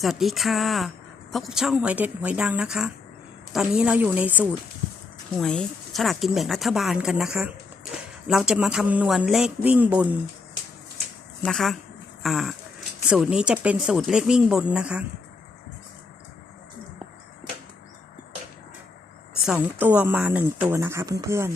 สวัสดีค่ะพบกับช่องหวยเด็ดหวยดังนะคะ ตอนนี้เราอยู่ในสูตรหวยฉลากกินแบ่งรัฐบาลกันนะคะ เราจะมาคำนวณเลขวิ่งบนนะคะ อ่า สูตรนี้จะเป็นสูตรเลขวิ่งบนนะคะสองตัวมาหนึ่งตัวนะคะเพื่อน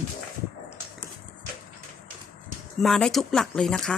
ๆ มาได้ทุกหลักเลยนะคะ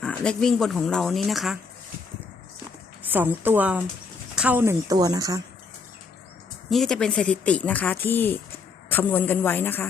อ่าเลขวิ่งบนของเรานี่นะคะ สองตัวเข้าหนึ่งตัวนะคะ นี่ก็จะเป็นสถิตินะคะที่คำนวณกันไว้นะคะ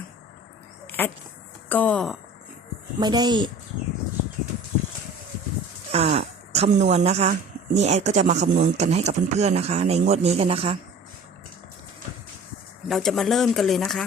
แอดก็ไม่ได้คำนวณนะคะ นี่แอดก็จะมาคำนวณกันให้กับเพื่อนๆนะคะ ในงวดนี้กันนะคะ เราจะมาเริ่มกันเลยนะคะ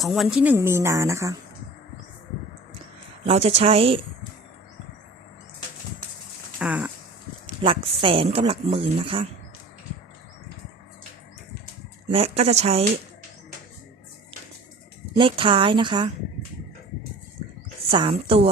ของวันที่หนึ่งมีนานะคะ เราจะใช้ หลักแสนกับหลักหมื่นนะคะ และก็จะใช้ เลขท้ายนะคะสามตัว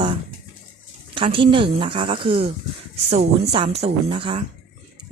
ครั้งที่หนึ่งนะคะก็คือศูนย์สามศูนย์นะคะ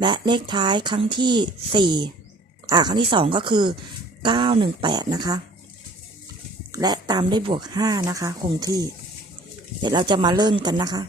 และเลขท้ายครั้งที่สี่อ่าครั้งที่สองก็คือเก้าหนึ่งแปดนะคะ และตามด้วยบวกห้านะคะ คงที่ เดี๋ยวเราจะมาเริ่มกันนะคะ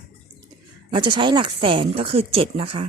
เราจะใช้หลักแสนก็คือเจ็ดนะคะ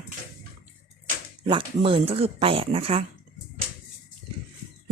หลักหมื่นก็คือแปดนะคะ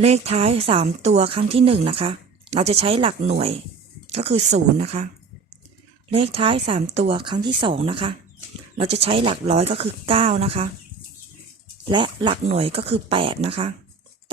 เลขท้ายสามตัวครั้งที่หนึ่งนะคะ เราจะใช้หลักหน่วยก็คือศูนย์นะคะ เลขท้ายสามตัวครั้งที่สองนะคะ เราจะใช้หลักร้อยก็คือเก้านะคะ และหลักหน่วยก็คือแปดนะคะ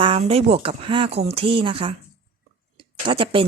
ตามด้วยบวกกับห้าคงที่นะคะ ก็จะเป็น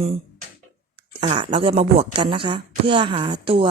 อ่า เราจะมาบวกกันนะคะ เพื่อหาตัว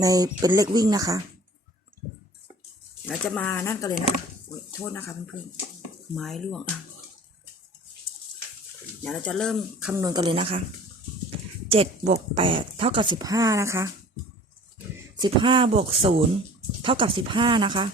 ในเป็นเลขวิ่งนะคะเราจะมานั่นกันเลยนะคะโอ๊ยโทษนะคะเพื่อนๆไม้ร่วงอะเดี๋ยวเราจะเริ่มคำนวณกันเลยนะคะเจ็ดบวกแปดเท่ากับสิบห้านะคะสิบห้าบวกศูนย์เท่ากับสิบห้านะคะ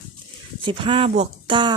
สิบห้าบวกเก้า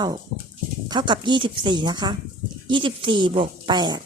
เท่ากับยี่สิบสี่นะคะยี่สิบสี่บวกแปด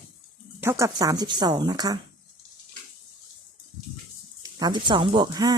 เท่ากับสามสิบสองนะคะสามสิบสองบวกห้า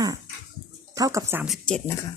เท่ากับสามสิบเจ็ดนะคะ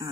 อ่า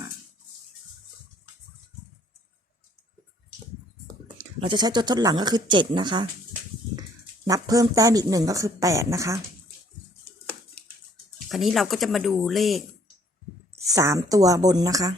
เราจะใช้ตัวทดหลังก็คือเจ็ดนะคะ นับเพิ่มแต้มอีกหนึ่งก็คือแปดนะคะ คราวนี้เราก็จะมาดูเลขสามตัวบนนะคะ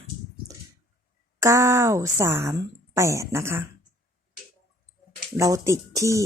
เก้าสามแปดนะคะ เราติดที่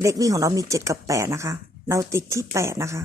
เลขวิ่งของเรามีเจ็ดกับแปดนะคะ เราติดที่แปดนะคะ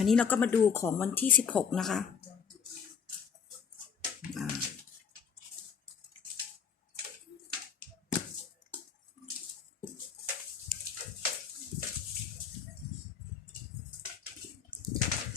อันนี้เราก็มาดูของวันที่สิบหกนะคะ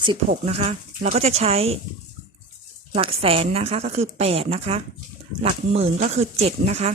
สิบหกนะคะ เราก็จะใช้หลักแสนนะคะก็คือแปดนะคะ หลักหมื่นก็คือเจ็ดนะคะ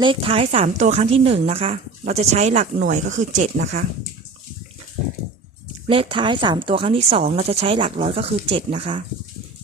เลขท้ายสามตัวครั้งที่หนึ่งนะคะ เราจะใช้หลักหน่วยก็คือเจ็ดนะคะ เลขท้ายสามตัวครั้งที่สองเราจะใช้หลักร้อยก็คือเจ็ดนะคะ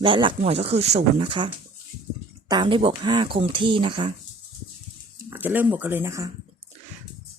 และหลักหน่วยก็คือศูนย์นะคะ ตามด้วยบวกห้าคงที่นะคะ จะเริ่มบวกกันเลยนะคะ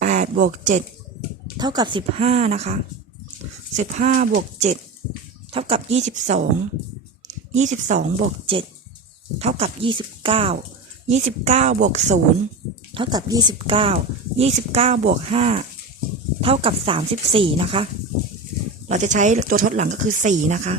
แปดบวกเจ็ด เท่ากับสิบห้านะคะสิบห้าบวกเจ็ดเท่ากับยี่สิบสองยี่สิบสองบวกเจ็ดเท่ากับยี่สิบเก้ายี่สิบเก้าบวกศูนย์เท่ากับยี่สิบเก้ายี่สิบเก้าบวกห้าเท่ากับสามสิบสี่นะคะ เราจะใช้ตัวทดหลังก็คือสี่นะคะ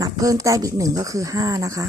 นับเพิ่มแต้มอีกหนึ่งก็คือห้านะคะ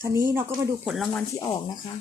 คราวนี้เราก็มาดูผลรางวัลที่ออกนะคะ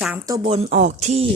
สามตัวบนออกที่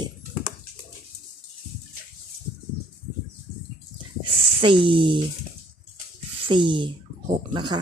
สี่สี่หกนะคะ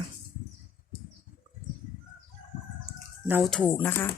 เราถูกนะคะ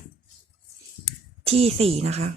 ที่สี่นะคะ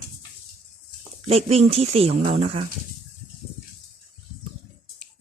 เลขวิ่งที่สี่ของเรานะคะ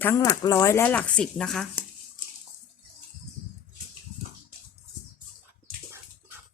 ทั้งหลักร้อยและหลักสิบนะคะ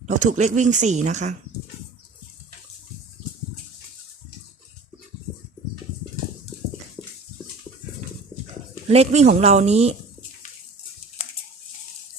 เราถูกเลขวิ่งสี่นะคะ เลขวิ่งของเรานี้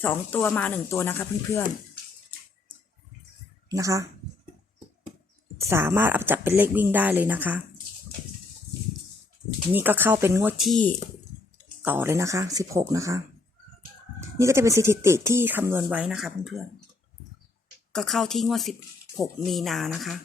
สองตัวมาหนึ่งตัวนะคะเพื่อนๆนะคะ สามารถเอาจับเป็นเลขวิ่งได้เลยนะคะ นี่ก็เข้าเป็นงวดที่ต่อเลยนะคะสิบหกนะคะ นี่ก็จะเป็นสถิติที่คำนวณไว้นะคะเพื่อนๆก็เข้าที่งวดสิบหกมีนานะคะ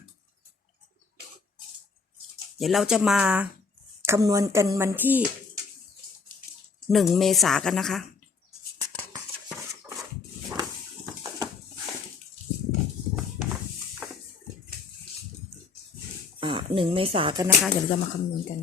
เดี๋ยวเราจะมาคำนวณกันวันที่ หนึ่งเมษากันนะคะ อ่าหนึ่งเมษากันนะคะ เดี๋ยวเราจะมาคำนวณกัน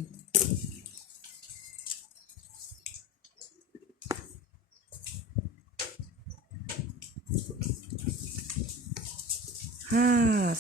ห้า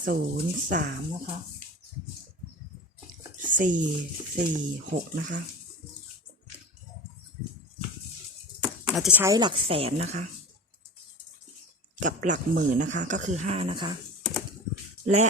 ศูนย์สามนะคะสี่สี่หกนะคะ เราจะใช้หลักแสนนะคะ กับหลักหมื่นนะคะก็คือห้านะคะ และ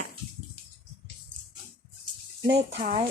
เลขท้าย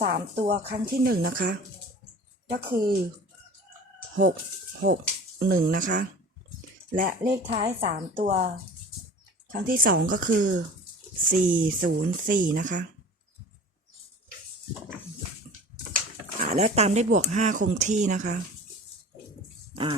สามตัวครั้งที่หนึ่งนะคะ ก็คือหกหกหนึ่งนะคะ และเลขท้ายสามตัว ครั้งที่สองก็คือสี่ศูนย์สี่นะคะและตามได้บวกห้าคงที่นะคะ อ่า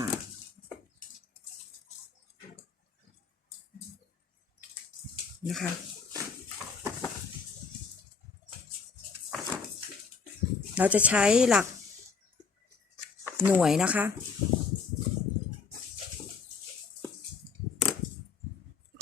นะคะ เราจะใช้หลักหน่วยนะคะ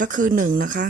ก็คือหนึ่งนะคะ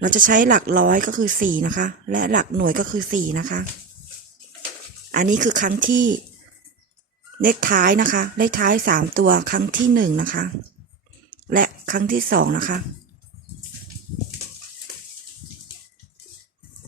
เราจะใช้หลักร้อยก็คือสี่นะคะ และหลักหน่วยก็คือสี่นะคะ อันนี้คือครั้งที่ เลขท้ายนะคะ เลขท้ายสามตัวครั้งที่หนึ่งนะคะ และครั้งที่สองนะคะ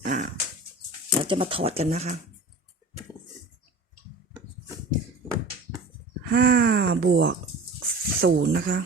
อ่าเราจะมาถอดกันนะคะห้าบวกศูนย์นะคะ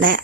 และ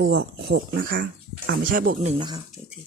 บวกหกนะคะอ่าไม่ใช่บวกหนึ่งนะคะที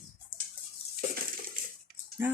อ่า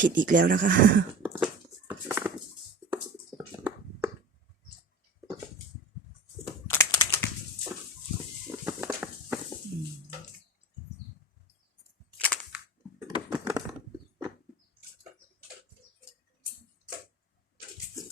ผิดอีกแล้วนะคะ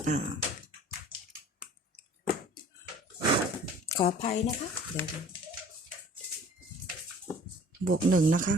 อ่าขออภัยนะคะ เดี๋ยวบวกหนึ่งนะคะ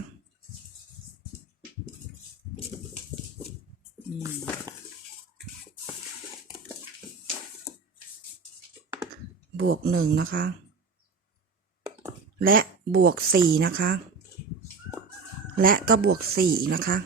บวกหนึ่งนะคะ และบวกสี่นะคะ และก็บวกสี่นะคะ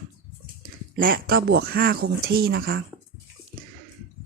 และก็บวกห้าคงที่นะคะ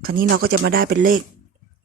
คราวนี้เราก็จะมาได้เป็นเลข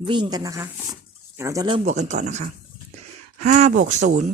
วิ่งกันนะคะเดี๋ยวเราจะเริ่มบวกกันก่อนนะคะห้าบวกศูนย์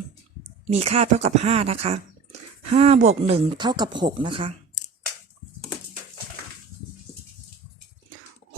มีค่าเท่ากับห้านะคะห้าบวกหนึ่งเท่ากับหกนะคะ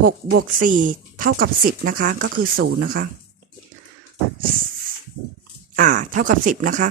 หกบวกสี่เท่ากับสิบนะคะ ก็คือศูนย์นะคะ อ่า เท่ากับสิบนะคะ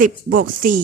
สิบบวกสี่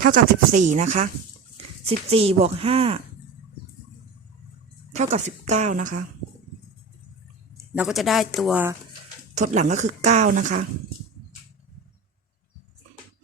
เท่ากับสิบสี่นะคะสิบสี่บวกห้าเท่ากับสิบเก้านะคะ เราก็จะได้ตัวทดหลังก็คือเก้านะคะ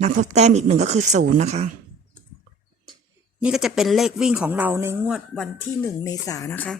นับทดแต้มอีกหนึ่งก็คือศูนย์นะคะ นี่ก็จะเป็นเลขวิ่งของเราในงวดวันที่หนึ่งเมษานะคะ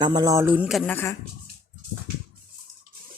เรามารอลุ้นกันนะคะ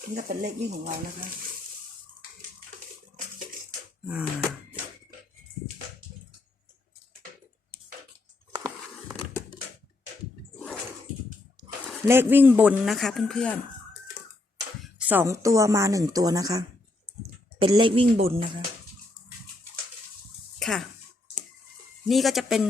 นี่ก็เป็นเลขวิ่งของเรานะคะอ่าเลขวิ่งบนนะคะเพื่อนๆสองตัวมาหนึ่งตัวนะคะ เป็นเลขวิ่งบนนะคะ ค่ะ นี่ก็จะเป็น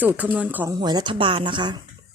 สูตรคำนวณของหวยรัฐบาลนะคะ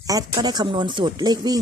แอดก็ได้คำนวณสูตรเลขวิ่ง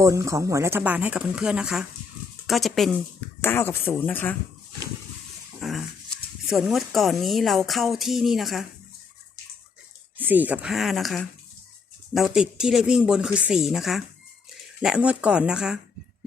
บนของหวยรัฐบาลให้กับเพื่อนๆนะคะ ก็จะเป็นเก้ากับศูนย์นะคะ อ่า ส่วนงวดก่อนนี้เราเข้าที่นี่นะคะสี่กับห้านะคะ เราติดที่เลขวิ่งบนคือสี่นะคะ และงวดก่อนนะคะ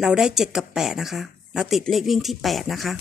เราได้เจ็ดกับแปดนะคะ เราติดเลขวิ่งที่แปดนะคะ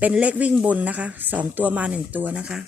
เป็นเลขวิ่งบนนะคะสองตัวมาหนึ่งตัวนะคะ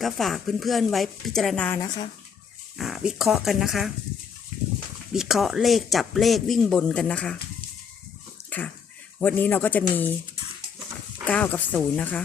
ก็ฝากเพื่อนๆไว้พิจารณานะคะ วิเคราะห์กันนะคะ วิเคราะห์เลขจับเลขวิ่งบนกันนะคะ ค่ะ วันนี้เราก็จะมีเก้ากับศูนย์นะคะ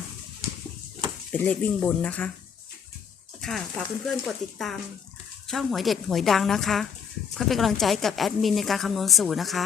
เป็นเลขวิ่งบนนะคะ ค่ะ ฝากเพื่อนๆกดติดตาม ช่องหวยเด็ดหวยดังนะคะ เพื่อเป็นกำลังใจกับแอดมินในการคำนวณสูตรนะคะ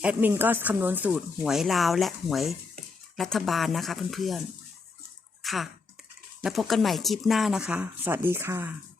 แอดมินก็คำนวณสูตรหวยลาวและหวยรัฐบาลนะคะเพื่อนๆ ค่ะ แล้วพบกันใหม่คลิปหน้านะคะ สวัสดีค่ะ